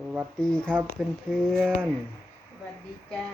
สวัสดีครับเพื่อนสวัสดีจ้า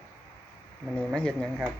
ๆวันนี้มาเห็ดหยังครับ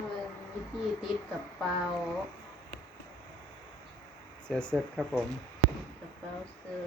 เมืองวิธีติดกับเป๋า เสือเซ็ตครับผม กระเป๋าเสื้อ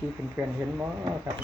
พี่เพื่อนๆเห็นบ่ครับ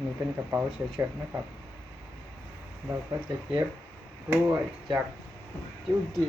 นนี้เป็นกระเป๋าเฉยๆนะครับ เราก็จะเก็บ กล้วยจากจุกิ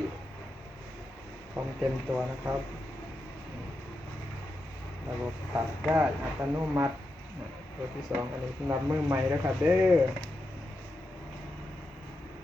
ของเต็มตัวนะครับ ระบบตัดได้อัตโนมัติ ตัวที่สองอันนี้สำหรับมือใหม่แล้วครับเด้อ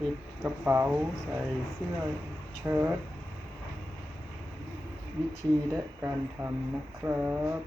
ติดกระเป๋าใส่เสื้อเชิ้ตวิธีและการทำนะครับ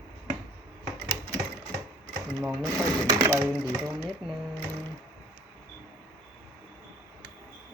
มันมองไม่ค่อยเห็นไฟดีตรงนิดนึง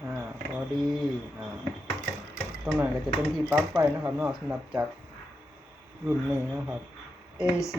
อ่าพอดี อ่า ตรงนั้นก็จะเป็นที่ปั๊มไฟนะครับนอกสำหรับจากรุ่นนี้นะครับ AC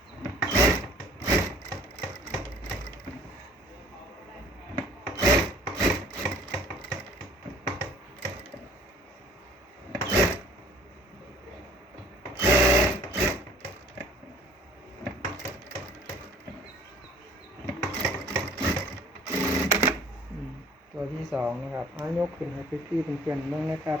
ตัวที่สองนะครับอายกขึ้นให้พี่ๆเป็นเพื่อนๆเบ้างนะครับ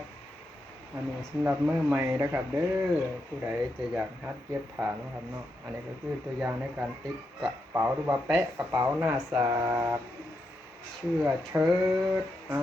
อันนี้สำหรับมือใหม่นะครับ เด้อผู้ใดจะอยากฮัดเก็บผ่านนะครับเนาะอันนี้ก็คือตัวอย่างในการติดกกระเป๋าหรือว่าแปะกระเป๋าหน้าสากเชือกเชิ้ตอะ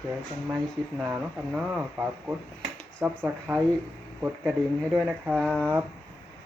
เจอกันใหม่คลิปหนาเนาะครับเนาะฝากกดซับสไครต์กดกระดิ่งให้ด้วยนะครับ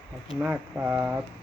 ขอบคุณมากครับ